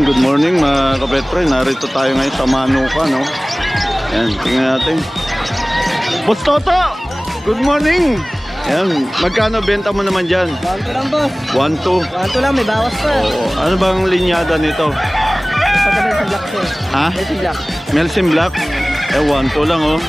Yan, good morning mga kapetpre. Narito tayo ngayon sa Manuka, no? Yan, tingnan natin. Boss Toto! Good morning! Yan, magkano benta mo naman dyan? Banto lang boss. 1-2. Banto lang, may bawas pa. Oo. Ano bang linyada nito? Pagkabil sa black sir. Ha? May si black. Melsim Black? Eh, 1-2 lang, oh.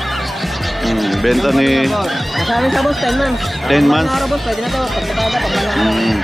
Hmm, benta ni... Nasa amin sa boss, 10 months. 10 months? Araw boss, pwede na to. Pagkakada, pag mga araw. Hmm,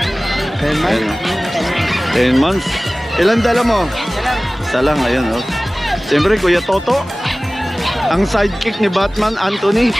10 Ayun, 10 months. Ilan dala mo? Isa lang, ayun, oh. Siyempre, Kuya Toto. Ang sidekick ni Batman, Anthony.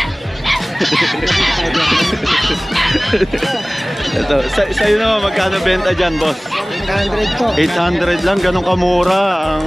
Ito, sa, sa'yo naman, magkano benta dyan, boss? 100 po. 800 lang, ganun kamura ang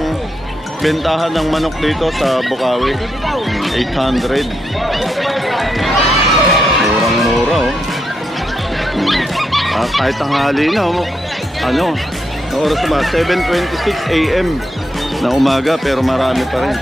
bentahan ng manok dito sa Bukawi. Hmm, 800. Murang-mura, oh. Hmm. Ah, kahit tanghali na, oh. ano, oras na ba? 7.26 a.m. na umaga, pero marami pa rin.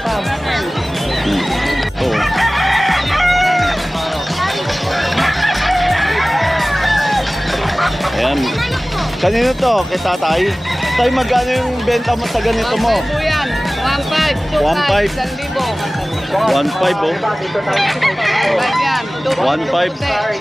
Hmm. Oh. Ayan. Kanino to? Kay tatay? Tay, magkano yung benta mo sa ganito mo? Po yan, 1.5, 1.5. 2.5, 1,000. 1.5 oh. 1.5 yan, 1.5, 2.5,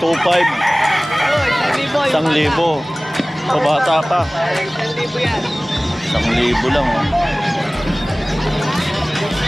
1,000. Sa bata pa. 1,000 yan. 1,000 lang oh.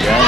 Yan.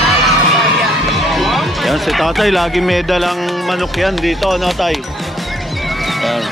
Yan si tatay, lagi may dalang manok yan dito, ano tay? Yan.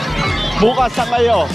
Bukas sa kayo.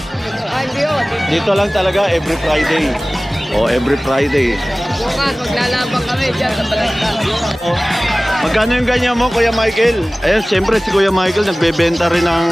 Dito lang talaga every Friday. O every Friday. Bukas, maglalabang kami dyan sa Balagta. Oh. Magkano yung ganyan mo, Kuya Michael? Ayan, siyempre si Kuya Michael nagbebenta rin ng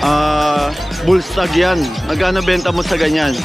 ah bullstag yan. Magkano benta mo sa ganyan?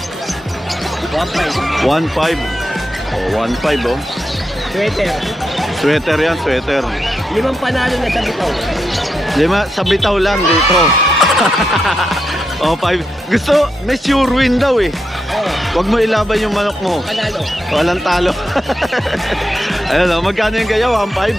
1.5. 1.5. Oh, 1.5 oh. Sweater. Sweater yan, sweater. Limang panalo na sa bitaw. Lima, sa bitaw lang dito. oh, 5. Gusto, may sure win daw eh. Huwag mo ilaban yung manok mo. Panalo. Walang talo. Ayun oh, magkano yung kaya? 1.5?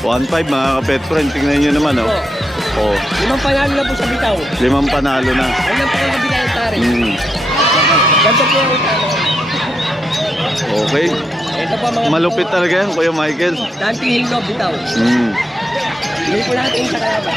1.5. 1.5 mga pet friend, tingnan nyo naman oh. Oh, Limang panalo na po sa bitaw. limang panalo na. Ano pa ang kabila ng tari? Mm, Ganito po ano. okay. Ito pa mga Malupit talaga yan, Kuya Michael. Dancing Hill Love bitaw. Mm. Hindi po natin sa kalaban.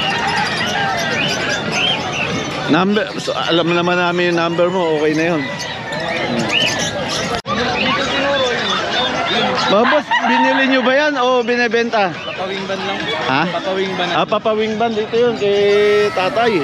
Number, so, alam naman namin yung number mo, okay na yun. Mm. Mga boss, binili nyo ba yan o binibenta? Papawing ban lang. Ha? Papawing ban. Ah, papawing band dito yun kay tatay.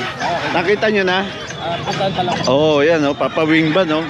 Nakita nyo na? Ah, puntahan pa lang. Oo, oh, yan oh, papawing band oh.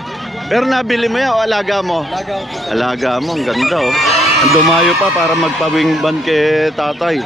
Pero nabili mo yan o alaga mo? Lagaw po. Alaga mo, ang ganda oh. Ang dumayo pa para magpawing band kay tatay.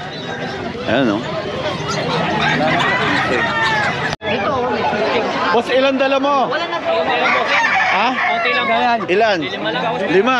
Ayan oh. Boss, ilan dala mo? Ha? Okay lang. Ganyan. Ilan? Lima.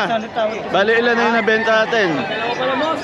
Bali, ilan na yung nabenta natin?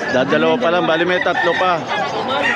Dadalawa pa lang. Bali, may tatlo pa.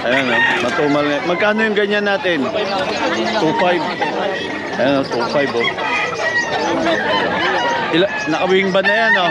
Ayan o. Matumal na. Magkano yung ganyan natin? 2.5. Ayan o, 2.5 o. Ila, nakawing ba na yan o?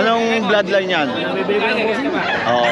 Anong bloodline yan? Oo.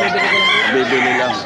Bibili lang.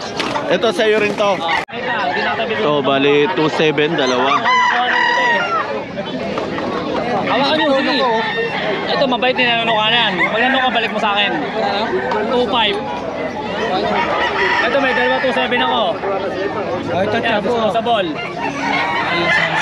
Ito sa'yo rin to. To, bali 2.7, dalawa. Hawakan nyo, sige. Ito, mabait din ano kanan. Pag ano ka, balik mo sa akin. 2.5. Ito, may dalawa 2.7 ako. Ay, Yan, gusto mo sa ball.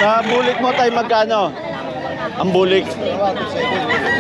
Sa bulik mo tayo magkano? Ang bulik.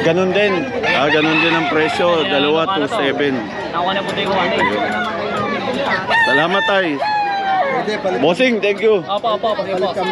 Ganun din. Ah, ganun din ang presyo. Dalawa, 2.7. Ako na puti ko. ano eh. Salamat tay. Bossing, thank you. Opo, opo, opo. opo.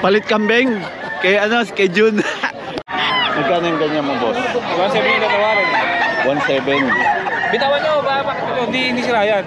Palit kambing. Kay ano, kay June. Magkano yung ganyan mo, boss? 1.7 yung tatawarin. 1.7. Bitawan nyo, ba? Bakit ito? Hindi, hindi sila yan.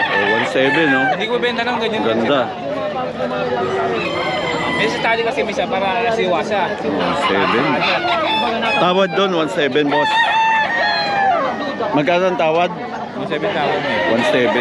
Oh, 1.7, no? Hindi ko benta ng ganyan. Ganda. May sa tali kasi misa para siwasa. 1.7. Tawad doon, 1.7, boss. Magkano ang tawad? 1.7 tawag mo. 1.7.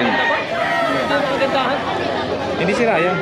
Hindi sila yan.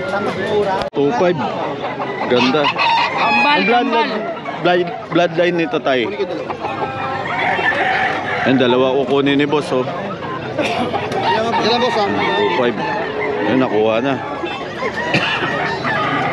2.5. Ganda. Ang bloodline, blood, bloodline nito tayo. Ang dalawa kukunin ni boss, oh. Ilan boss ah? 2.5. Ayun, nakuha na.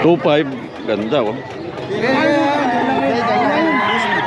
2.5. Ganda, oh.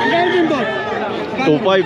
Ilan din boss? 2.5.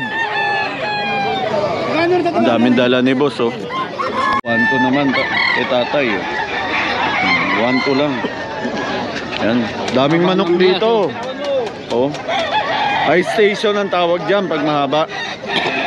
Ang daming dala ni boss, oh. 1.2 naman, eh tatay, oh. 1.2 lang. Yan. Daming manok dito. Oh. High station ang tawag dyan pag mahaba.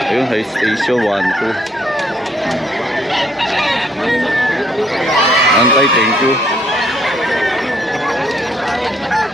Ayun, high station, 1.2. Antay, thank you.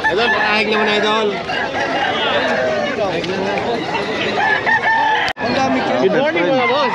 Idol, pakahig naman idol. Good morning mga boss.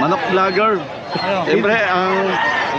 Manok vlogger. Siyempre, ang...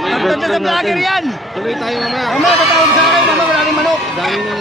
Tanda sa vlogger yan. Tuloy tayo mamaya. Mamaya, tatawag sa akin. Mamaya, wala rin manok.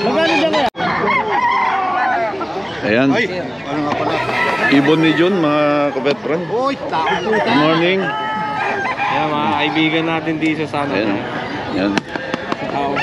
Magkano dyan kaya? Ayan. ano nga pala? Ibon ni John, mga kapet friend. Uy, tao. Good morning. Yan, mga kaibigan natin dito sa ano. Ayan. Ayan. Tao.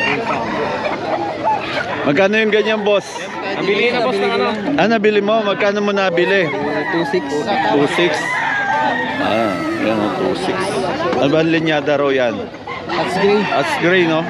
Magkano yung ganyan, boss? Nabili na boss ng ano? Ah, nabili mo? Magkano mo nabili? 2.6. 2.6. Ah, yan o, 2.6. Ano ba ang linyada raw yan? That's gray. As gray, no?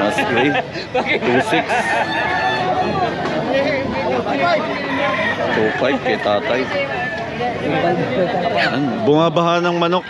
As gray. 2.6. 2.5 kay tatay. Yan, bumabaha ng manok.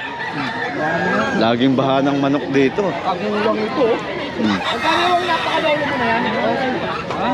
Laging baha ng manok dito. Kagulang ito. Mm. Magkano yung napakalolo mo na yan?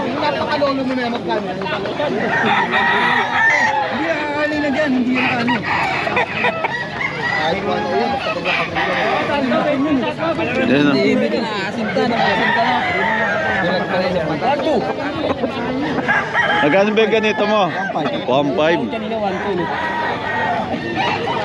Yung napakalolo mo na yan, magkano? Hindi akakali na dyan, hindi yan ano. Ay, ano yan? Yan, no? Ibig na, asinta na, asinta na. Patato. Magkano ba yung ganito mo? 1.5. Kanina 1.2.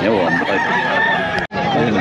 Yan, 1.5. Ayun.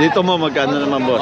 Dito mo, magkano naman, boss?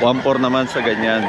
1.4 naman sa ganyan.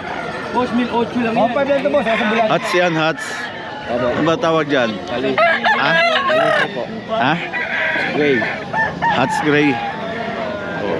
Boss, 1.8 lang yan. 1.5 lang ito boss. Hats yan, hats. Ano ba tawag dyan? Ha? Ha? Gray. Hats gray. Oh.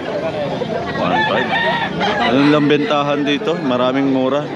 1.5. Anong lang bentahan dito? Maraming mura.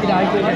Pinahin ko na.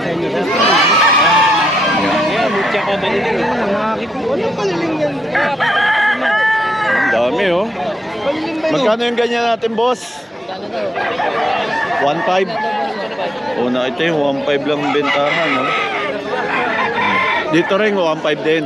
Ano yan? Ang dami, oh. Magkano yung ganyan natin, boss? 1.5? O na ito yung 1.5 lang bentahan, no? Dito rin, 1.5 din.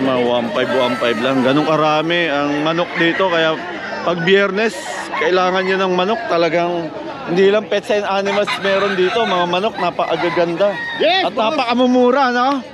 Tama, 1.5, 1.5 lang. Ganun karami ang manok dito. Kaya pag biyernes, kailangan nyo ng manok. Talagang hindi lang pets and animals meron dito. Mga manok, napakagaganda. Yes, At napakamumura, no?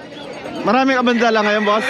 Marami ka bandala ngayon, boss?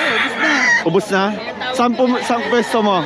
Ubus na. Saan, pum- saan pwesto mo?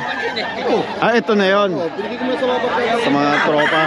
Ah, ito na yon Binigay ko na sa mga tropa.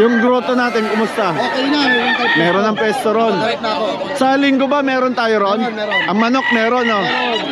Yung grotto natin, kumusta? Okay na, yung type. Meron ng pwesto ron. Na ako. Sa linggo ba meron tayo ron? Meron, meron. Ang manok meron, no?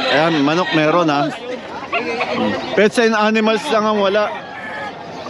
Ayan, manok meron, ha? Hmm. Pets and animals lang ang wala.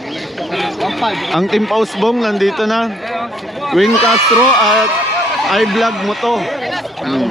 1.5. Ang Team Pausbong nandito na. Wing Castro at iVlog mo to. Hmm.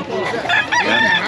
Ayan.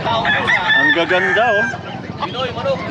Ang gaganda, oh.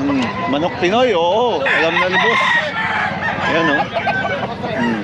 Hmm. Manok Pinoy, oo. Alam na ni boss. Ayan, oh. Hmm.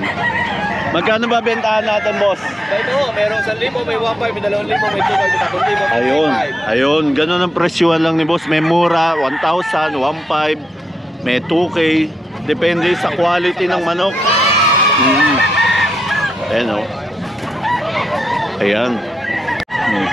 Magkano ba bentahan natin, boss? Ito, merong 1,000, may 1.5, may 2,000, may 2,500, may 3,000, may Ayun, ayun. Ganun ang presyuhan lang ni boss. May mura, 1,000, 1,500, may 2K. Depende sa quality ng manok. Hmm. Ayan, oh. Ayan. Hmm.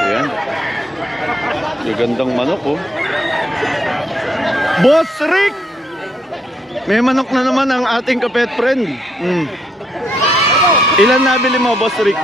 Ayan. Gagandang manok, oh. Boss Rick! May manok na naman ang ating kapet friend. Hmm. Ilan nabili mo, Boss Rick?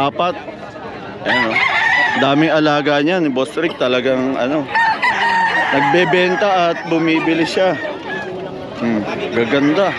Apat. Ayan, oh. Daming alaga niya ni Boss Rick. Talagang, ano, nagbebenta at bumibili siya. Hmm, gaganda.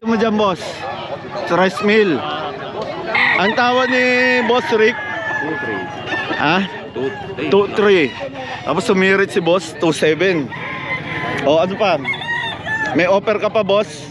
Ito mo dyan, boss. Rice mill. Ang tawag ni Boss Rick? 2-3. Ha? 2-3. Tapos sumirit si boss, 2-7. O, ano pa? May offer ka pa, boss?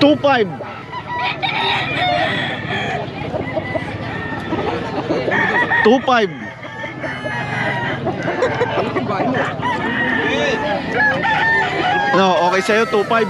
2-5. 2-5. No, okay sa'yo, 2-5.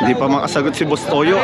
Hindi pa makasagot si Boss Toyo.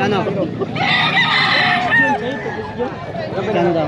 Ano? Ganda.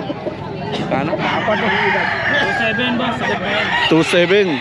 27 sagot mo yan. 2.7.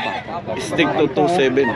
Stick to 2.7.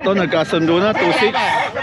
Ito, nagkasundo na, 2.6.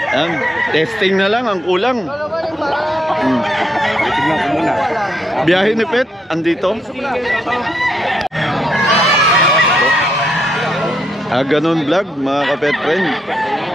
Ayan, testing na lang, ang kulang. Hmm. Biyahe ni Pet, andito. Ah, ganun vlog, mga kapet friend.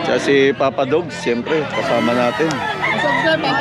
Siya si Papa Dogs, siyempre, kasama natin.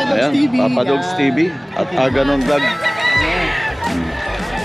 Ayan, Papa Dogs TV at ah, ganun vlog.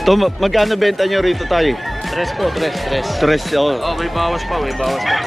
To, ma- magkano benta nyo rito tayo? Tres po, tres, tres. Tres, oh, Oh, may bawas pa, may bawas pa.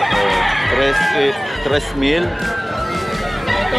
tres, eh, tres mil.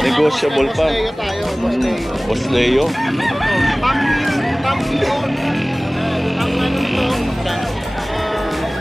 Negotiable pa. Mm, Boss Leo.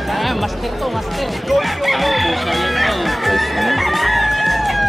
Ah, master to, master.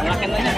Malaki na yan.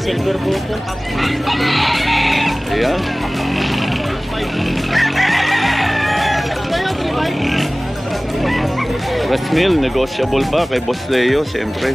Silver button. Ayan. Tres mil, negotiable pa kay Boss Leo, siyempre.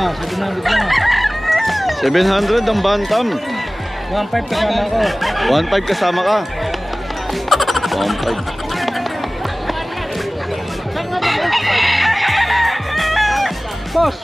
Ah, sa dinamit na. 700 ang bantam. 1.5 kasama ko. 1.5 kasama ka. 1.5. Boss!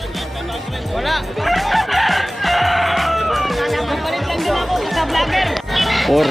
Four.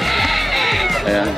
Ayan.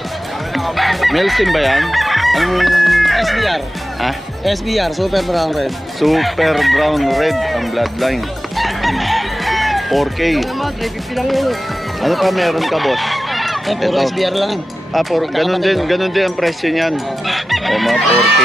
Melsim ba yan? Anong... SBR. Ah? SBR, Super Brown Red. Super Brown Red ang bloodline. 4K. Ano pa meron ka, boss? Eh, puro Ito. SBR lang. Ah, for, ganun din, ganun din ang presyo niyan. O mga 4K.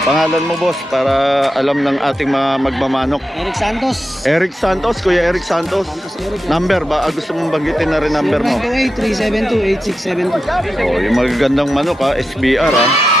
Pangalan mo, boss, para alam ng ating mga magmamanok. Eric Santos. Eric Santos, Kuya Eric Santos. Santos Eric. Number ba? Ah, gusto mong banggitin na rin number mo? 0928-372-8672. Oh, yung magagandang manok ha, SBR ha.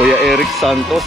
Kuya Eric Santos.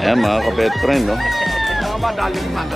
Ayan mga kapet friend, no?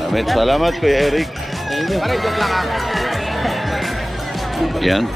Salamat, salamat Kuya Eric. Yan.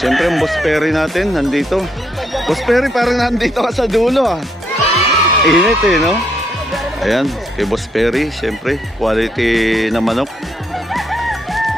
Siyempre, Boss Perry natin, nandito. Boss Perry, parang nandito ka sa dulo, ah. Init eh, no? Ayan, kay Boss Perry, siyempre, quality na manok.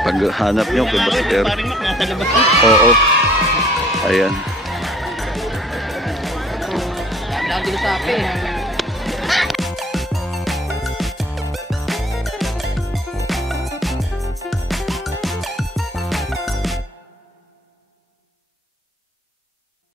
Paghanap nyo kay Boss Perry. Oo. Ayan. Akin.